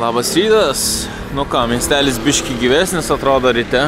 Labas rytas. Nu ką, miestelis biški gyvesnis atrodo ryte,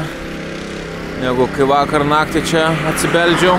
negu kai vakar naktį čia atsibeldžiau.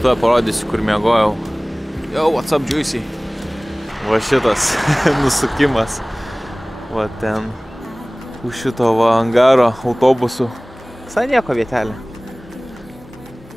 Tuo parodysiu, kur mėgojau. Jau, what's up, juicy? Va šitas nusukimas. Va ten. Už šito va angaro autobusų. Visai nieko vietelė.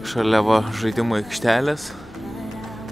Šalia va žaidimo aikštelės.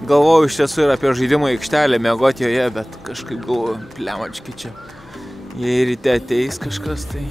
Galvoju iš tiesų ir apie žaidimo aikštelę, mėgoti joje, bet kažkaip galvoju, plemački čia. Jei ryte ateis kažkas, tai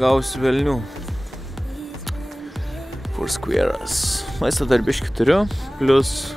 gausiu velnių. Foursquare'as. Maisto darbiškį turiu, plus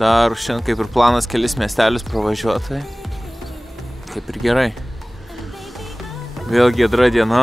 dar šiandien kaip ir planas kelis miestelius pravažiuoti. Kaip ir gerai. Vėl giedra diena.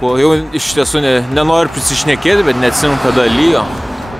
Kuo jau iš tiesų ne, nenoriu prisišnekėti, bet neatsimenu, kada lyjo.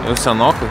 Jau senokai.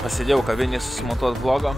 Pasidėjau kavinį susimatuot vlogą.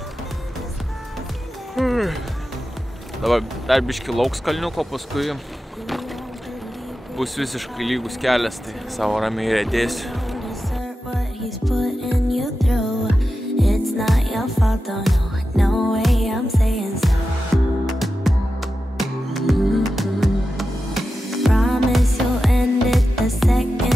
Dabar dar biški lauks kalniuko, paskui bus visiškai lygus kelias, tai savo ramiai through. It's not your fault, don't know. No way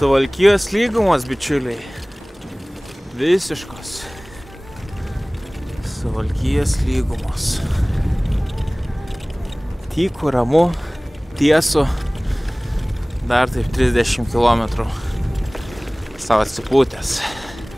Suvalkijos lygumos, bičiuliai. Visiškos. Suvalkijos lygumos. Tyku, ramu, tiesu. Dar taip 30 km. Savo atsipūtęs.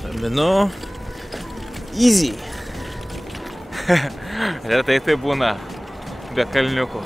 Raminu. Easy. Retai tai būna be kalniukų.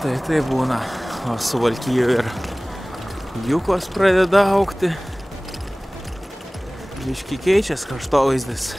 Retai tai būna. O suvalkyju ir jukos pradeda aukti. Biški keičias kraštovaizdis.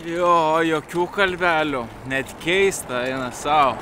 Jo, jokių kalbelių. Net keista eina savo.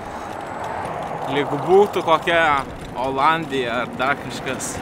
Lyg būtų kokia Olandija ar dar kažkas.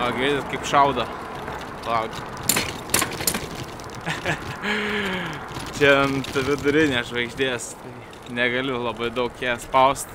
O, girdit, kaip šauda. Lauk. Čia ant vidurinės žvaigždės. Tai negaliu labai daug ją spaust.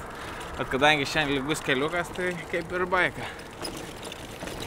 Bet kadangi šiandien lygus keliukas, tai kaip ir baika.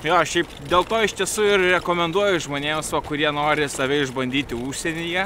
Jo, šiaip dėl to iš tiesų ir rekomenduoju žmonėms, va, kurie nori save išbandyti užsienyje.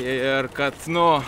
Ir kad, nu,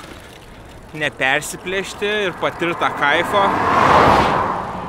nepersiplėšti ir patirti tą kaifą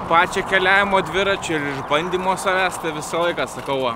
pačią keliavimo dviračių ir išbandymo savęs, tai visą laiką sakau,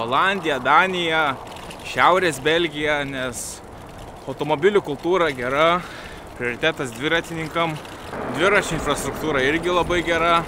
Olandija, Danija, Šiaurės Belgija, nes automobilių kultūra gera, prioritetas dviratininkam, dviračių infrastruktūra irgi labai gera,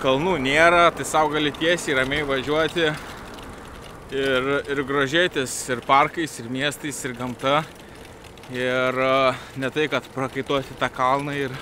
kalnų nėra, tai savo gali tiesiai ramiai važiuoti ir, ir grožėtis ir parkais, ir miestais, ir gamta. Ir a, ne tai, kad prakaituoti tą kalną ir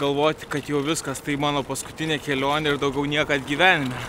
galvoti, kad jau viskas, tai mano paskutinė kelionė ir daugiau niekad gyvenime.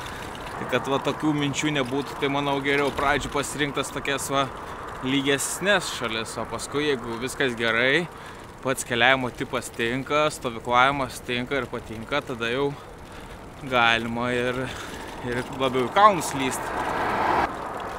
Tai kad va tokių minčių nebūtų, tai manau geriau pradžių pasirinktas tokias va lygesnės šalis, o paskui jeigu viskas gerai, pats keliavimo tipas tinka, stovyklavimas tinka ir patinka, tada jau galima ir, ir labiau į kalnus lysti.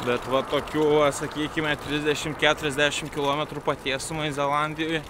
Bet va tokių, sakykime, 30-40 km patiesumai Zelandijoje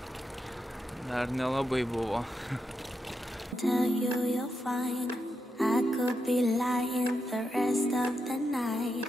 dar nelabai buvo. Tell you you're fine. I could be lying the rest of the night,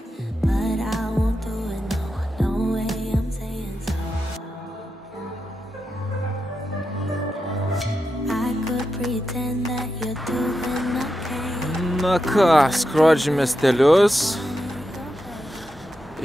Na ką, skrodžiu miestelius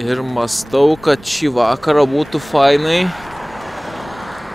ir mastau, kad šį vakarą būtų fainai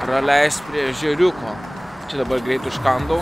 praleist prie ežeriuko. Čia dabar greit užkandau.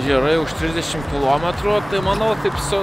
Ežerai už 30 km, tai manau taip su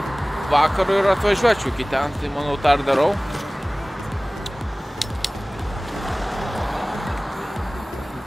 vakaru ir atvažiuočiau iki ten, tai manau tą ir darau.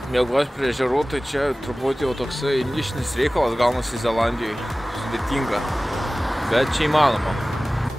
Mėgos prie ežerų, tai čia turbūt jau toksai nišinis reikalas gaunasi Zelandijoje. Sudėtinga. Bet čia įmanoma.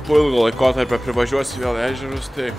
Po ilgo laikotarpio privažiuosi vėl ežerus, tai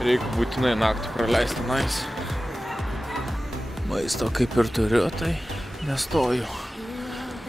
reikia būtinai naktį praleisti tenais. Maisto kaip ir turiu, tai nestoju.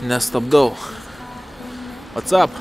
Nestabdau. What's up?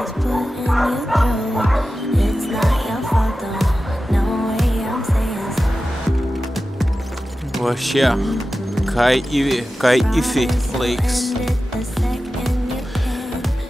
It's putting the second you can.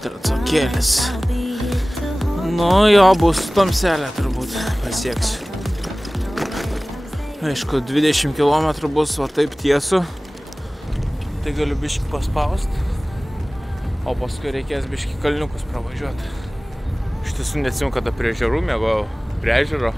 Tracokėlis. Nu jo, bus tamselė turbūt pasieksiu. Aišku, 20 km bus va taip tiesu. Tai galiu biški paspaust. O paskui reikės biški kalniukus pravažiuoti. Iš tiesų neatsimenu, kada prie ežerų mėgojau. Prie ežero.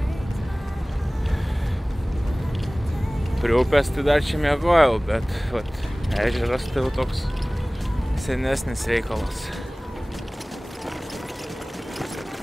Prie upės tai dar čia mėgojau, bet vat, ežeras tai jau toks senesnis reikalas.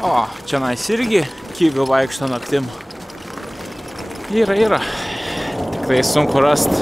O, čia nais irgi kyvių vaikšto naktim. Yra, yra. Tikrai sunku rast.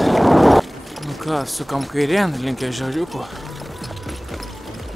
Nu ką, sukam kairien, link ežeriukų.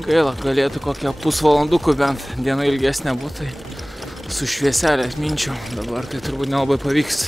Gaila, galėtų kokią pusvalandukų bent diena ilgesnė būtų. tai Su švieselė atminčiau. Dabar tai turbūt nelabai pavyks.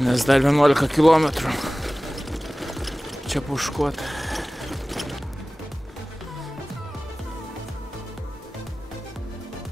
Nes dar 11 km. Čia puškuoti.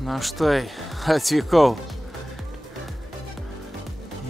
Na štai, atvykau.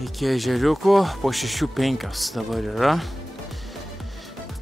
Iki ežeriukų po 6.5 dabar yra.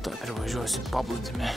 To privažiuosiu paplūdimi.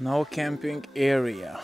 No camping area.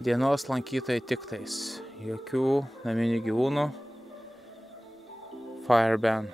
Dienos lankytojai tik tais. Jokių naminių gyvūnų. Fire ban.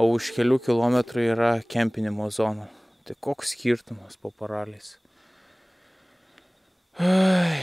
O už kelių kilometrų yra kempinimo zona. Tai koks skirtumas po paraliais. Ai.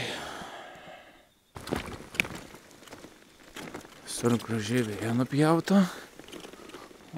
Sur gražiai vėja nupjauta.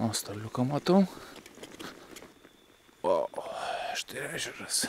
O staliuką matau. O, štai ežeras.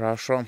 Rašo,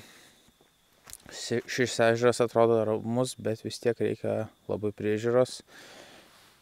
šis ežeras atrodo ramus, bet vis tiek reikia labai priežiūros.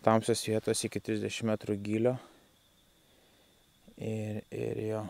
Tamsios vietos iki 30 metrų gylio. Ir, ir jo.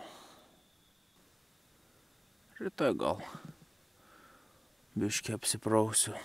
Rytoj gal. Biškiai apsiprausiu.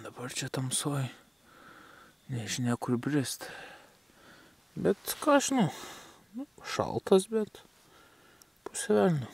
Dabar čia tamsoj. Nežinia kur brist. Bet ką aš žinau. Nu, šaltas, bet pusė velnio.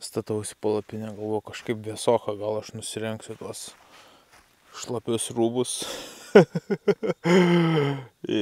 Statausi palapinę, galvoju kažkaip vėsoka, gal aš nusirenksiu tuos šlapius rūbus.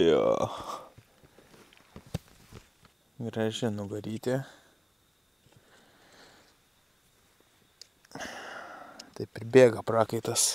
jo. Graži nugarytė. Taip ir bėga prakaitas.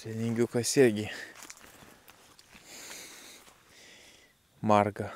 Treningiukas irgi. Marga.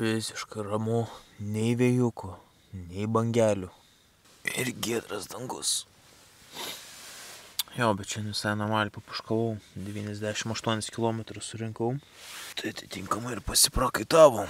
Visiškai ramu, nei vėjukų, nei bangelių. Ir giedras dangus. Jo, bet čia visai normaliai papuškavau, 98 km surinkau. Tai atitinkamai ir pasiprakaitavau.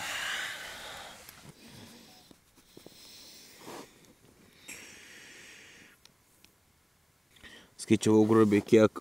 Skaičiavau grubiai, kiek,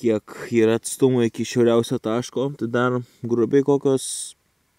kiek yra atstumo iki šiauriausio taško, tai dar grubiai kokios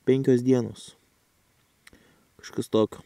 penkios dienos. Kažkas tokio.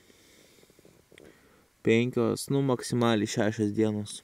Penkios, nu maksimaliai šešios dienos.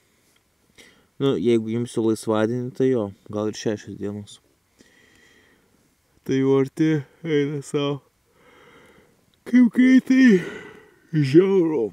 Nu, jeigu imsiu laisvadienį, tai jo, gal ir šešios dienos. Tai jau arti eina savo. Kaip greitai. Žiauru.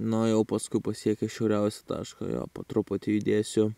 Na, jau paskui pasiekė šiauriausią tašką, jo, po truputį judėsiu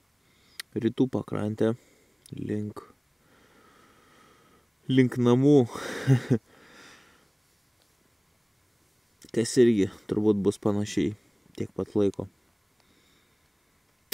rytų pakrantę link, link namų. Kas irgi turbūt bus panašiai tiek pat laiko.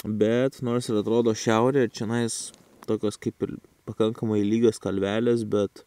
Bet nors ir atrodo šiaurė, čia nais tokios kaip ir pakankamai lygios kalvelės, bet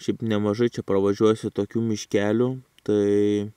šiaip nemažai čia pravažiuosiu tokių miškelių, tai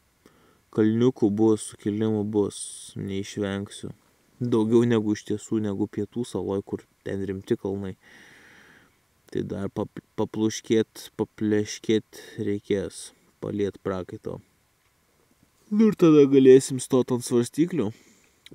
kalniukų bus, sukilimų bus, neišvengsiu. Daugiau negu iš tiesų, negu pietų saloj, kur ten rimti kalnai. Tai dar pap, papluškėt, papleškėt reikės, paliet prakaito. Nu ir tada galėsim stot ant svarstyklių,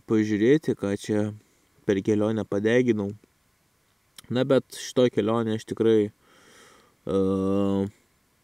pažiūrėti, ką čia per kelionę padeginau. Na bet šitoj kelionė aš tikrai uh,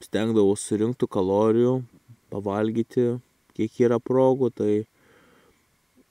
stengdavau surinktų kalorijų, pavalgyti, kiek yra progų, tai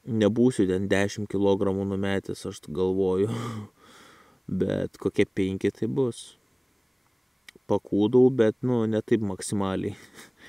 nebūsiu ten 10 kg numetęs, aš galvoju, bet kokie 5 tai bus. Pakūdau, bet, nu, ne taip maksimaliai,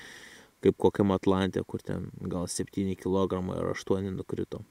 kaip kokiam Atlantė, kur ten gal 7 kg ir 8 nukrito.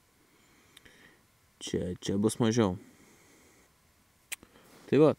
Čia, čia bus mažiau. Tai va,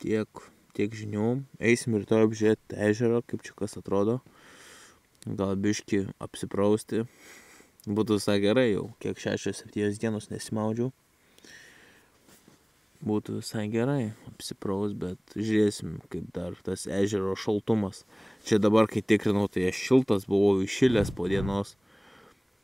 tiek, tiek žinių. Eisim rytoj apžiūrėti ežerą, kaip čia kas atrodo gal biški apsiprausti. Būtų visai gerai jau, kiek 6-7 dienos nesimaudžiau. Būtų visai gerai apsipraus, bet žiūrėsim, kaip dar tas ežero šaltumas. Čia dabar, kai tikrinau, tai aš šiltas buvau iššilęs po dienos,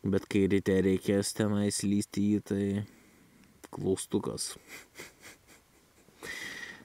bet kai ryte reikės tenais lysti jį, tai klaustukas.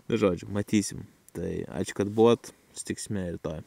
Na žodžiu, matysim. Tai ačiū, kad buvot, stiksime rytoj.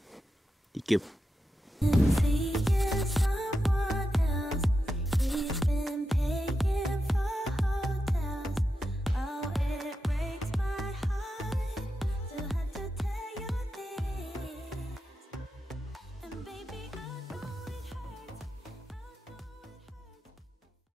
Iki.